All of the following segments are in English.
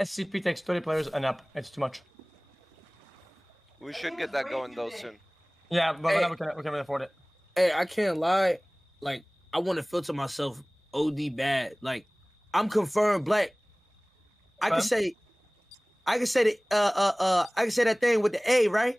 SCP takes 30 players and up. It's too much. We should get that going though soon. Yeah, but Hey. we can we can afford it. Hey, I can't lie. Like, I want to filter myself OD bad. Like, I'm confirmed black. I can say, I can say the uh uh uh I can say that thing with the A, right?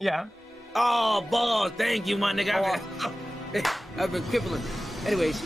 Yeah. Oh, balls! Thank you, my nigga. I've been, I've been crippling. Anyways,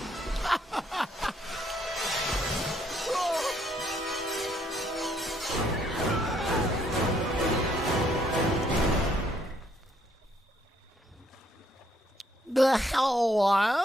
The hello?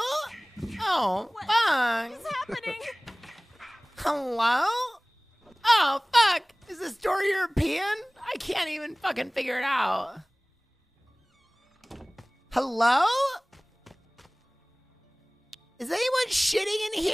Oh, fuck. What's happening? Hello? Oh, fuck. Is this door European? I can't even fucking figure it out. Hello? Is anyone shitting in here?